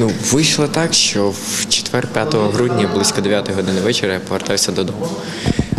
Ну, вийшло так, що в четвер, 5 грудня, близько 9 години вечора, я повертався додому.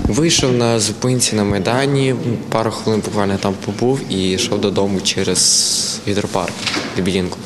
Вийшов на зупинці на Майдані, пару хвилин буквально там побув і йшов додому через гідропарк Дебілінку.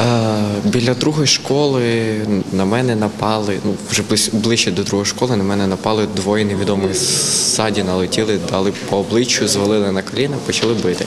Е, біля другої школи на мене напали, ну вже ближ- ближче до другої школи, на мене напали двоє невідомих ззаді, налетіли, дали по обличчю, звалили на коліна, почали бити.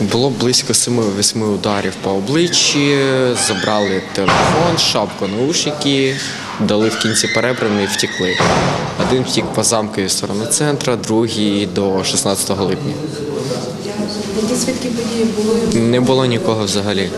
Було близько 7-8 ударів по обличчі, забрали телефон, шапку, наушники, дали в кінці перебрани і втекли. Один втік по замку сторони центру, другий до 16 липня. Які свідки події були? Не було нікого взагалі.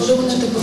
Коли вони тебе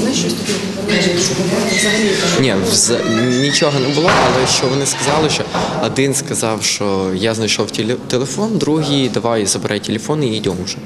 вони щось тобі говорили, що взагалі Ні, вза- нічого не було, але що вони сказали, що один сказав, що я знайшов тіле- телефон, другий давай забирай телефон і йдемо вже.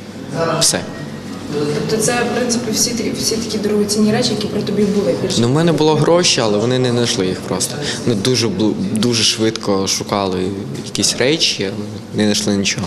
Все. Тобто це, в принципі, всі, такі- всі такі дорогоцінні речі, які при тобі були більше. Ну, в мене було гроші, але вони не знайшли їх просто. Вони дуже бл- дуже швидко шукали якісь речі, але не знайшли нічого.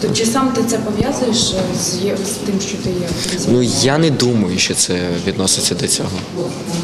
Тобто, чи сам ти це пов'язуєш е, з, з тим, що ти є? Ну я не думаю, що це відноситься до цього.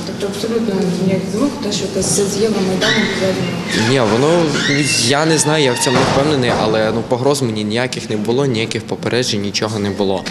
Тобто абсолютно ніяких звук, те, що ти з з Євромайданом пов'язано. Ні, воно я не знаю, я в цьому впевнений, але ну погроз мені ніяких не було, ніяких попереджень, нічого не було.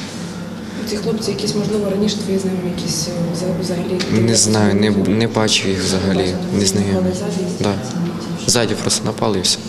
Ці хлопці якісь, можливо, раніше твої з ними якісь е, взагалі. Не знаю, не, не бачив їх взагалі, не знайомі. Да. Ззаді просто напали і все.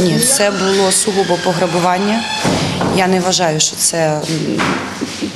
Ні, це було сугубо пограбування. Я не вважаю, що це,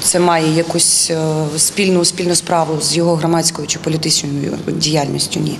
це має якусь е, спільну спільну справу з його громадською чи політичною діяльністю. Ні.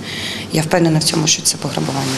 Я впевнена в цьому, що це пограбування.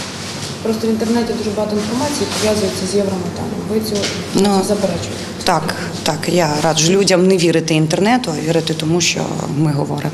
Просто в інтернеті дуже багато інформації пов'язується з Євромайданом. Ви цього Ну, заперечуєте. Так, так. Я раджу людям не вірити інтернету, а вірити тому, що ми говоримо.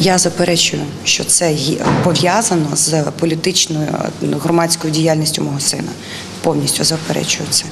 Я заперечую, що це пов'язано з політичною громадською діяльністю мого сина. Повністю заперечую це.